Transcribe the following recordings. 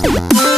That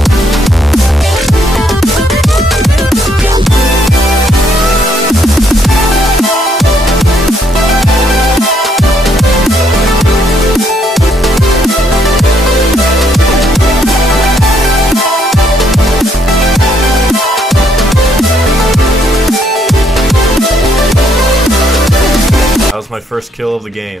was my first kill of the game.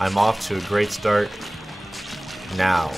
I'm off to a great start now.